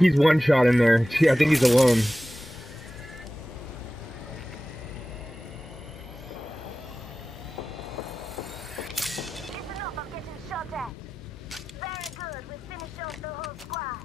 He's one shot in there. Gee, I think he's alone. Listen up, I'm getting shot at. Very good, we finished off the whole squad.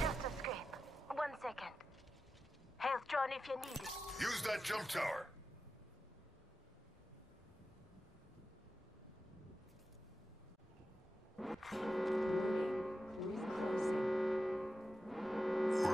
Just a scrape. One second. Health drone if you need it. Use that jump tower. We're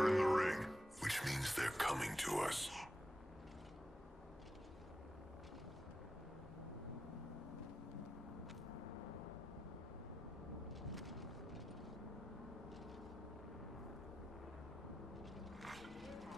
in the ring, which means they're coming to us.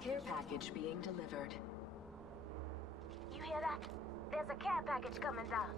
Care package being delivered. You hear that? There's a care package coming down.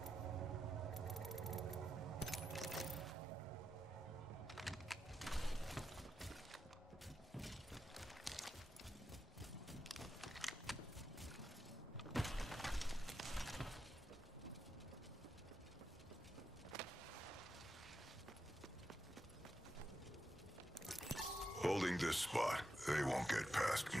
Holding this spot, they won't get past me.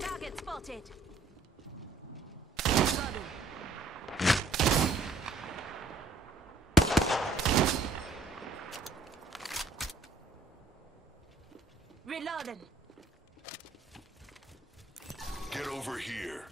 Target spotted. Reloading. Get over here.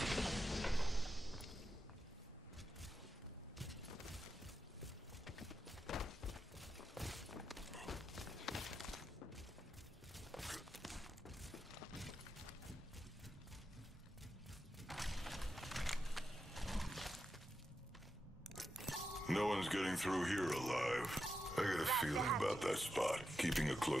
No one's getting through here alive. I got a feeling about that spot. Keeping a close.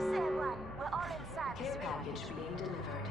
Say one, we're all inside this Care package being delivered.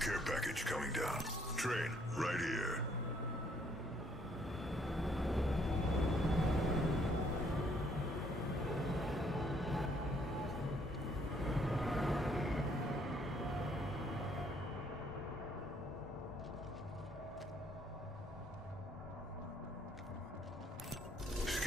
Care package coming down. Train, right here.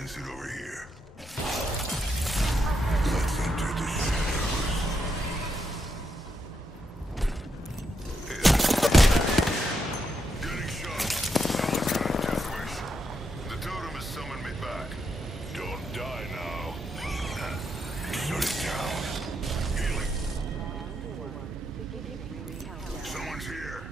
Skin suit over here.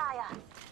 Messiah.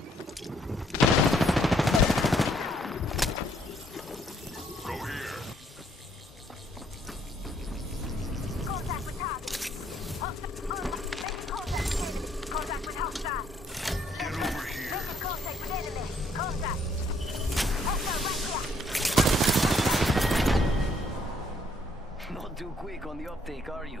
On the uptake, are you?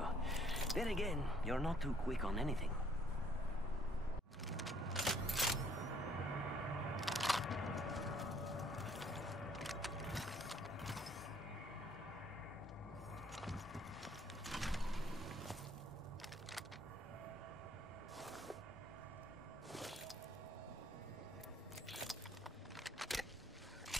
Then again, you're not too quick on anything.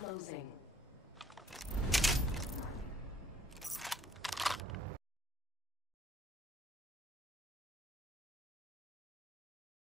Closing.